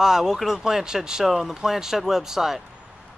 Hi, welcome to the Plant Shed Show on the Plant Shed website.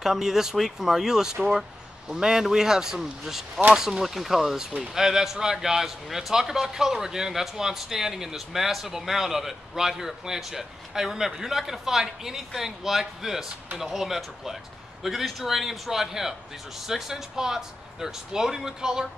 Coming to you this week from our Euless store. Well, man, we have some just awesome looking color this week. Hey, that's right, guys. We're going to talk about color again, and that's why I'm standing in this massive amount of it right here at Plant Shed. Hey, remember, you're not going to find anything like this in the whole Metroplex. Look at these geraniums right here. These are six-inch pots. They're exploding with color.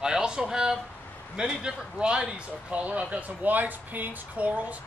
I also have many different varieties of color. I've got some whites, pinks, corals.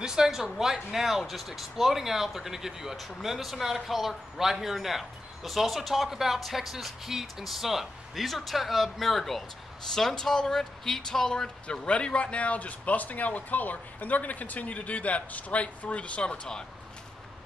These things are right now just exploding out. They're going to give you a tremendous amount of color right here and now. Let's also talk about Texas heat and sun. These are uh, marigolds. Sun tolerant, heat tolerant, they're ready right now, just busting out with color, and they're going to continue to do that straight through the summertime.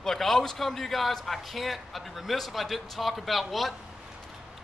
Look, I always come to you guys, I can't, I'd be remiss if I didn't talk about what?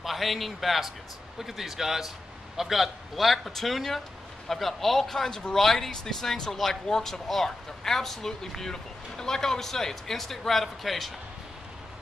My hanging baskets. Look at these guys. I've got black petunia, I've got all kinds of varieties. These things are like works of art. They're absolutely beautiful. And like I always say, it's instant gratification.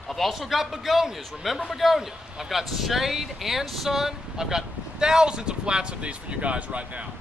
I've also got begonias. Remember begonia? I've got shade and sun. I've got thousands of flats of these for you guys right now.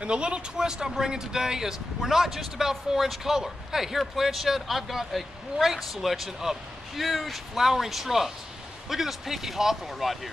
And the little twist I'm bringing today is we're not just about four inch color. Hey, here at Plant Shed, I've got a great selection of huge flowering shrubs. Look at this pinky hawthorn right here.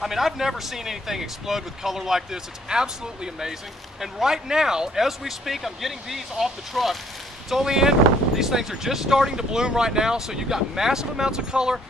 I mean, I've never seen anything explode with color like this. It's absolutely amazing. And right now, as we speak, I'm getting these off the truck. It's only in, these things are just starting to bloom right now, so you've got massive amounts of color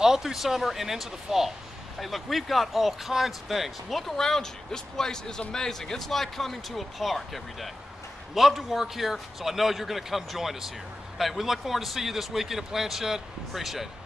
all through summer and into the fall. Hey, look, we've got all kinds of things. Look around you. This place is amazing. It's like coming to a park every day. Love to work here, so I know you're going to come join us here. Hey, we look forward to see you this weekend at Plant Shed. Appreciate it.